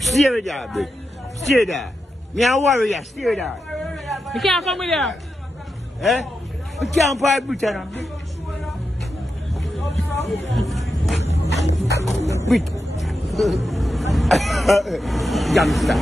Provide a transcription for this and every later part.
Stay with that, big. Stay there. Me a warrior, stay there. You can't come with you. Eh? We can't buy Britain. Big. Gangster.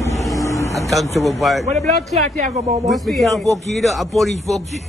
A gangster will buy. When the blood clot here go about We, can't fuck you, though. A police fuck you.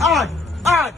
Art, art.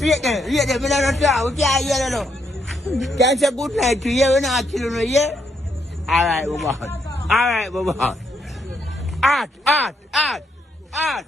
Wait there, wait there. We don't talk. We can't hear no. That's a good night to you. We're not killing you. Yeah? All right, we're on. All right, we're on. Art, art, art, art.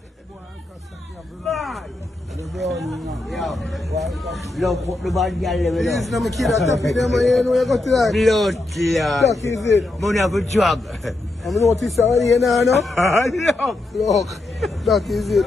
Blood up the bad girl level up. Please, no, me kill that top in them, you know, you got to that. Blood, yeah. That is it. Money have a drug. I'm not this out here now, no? Look. Look, that is it.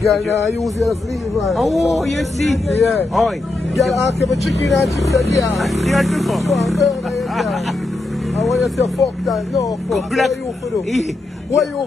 Girl, now use your sleeve, man. Oh, you see? Yeah. Oi. Girl, I keep a chicken and chips again. You got to Go go. on, go on, girl. And when you say fuck that, no, fuck. What you for do? What you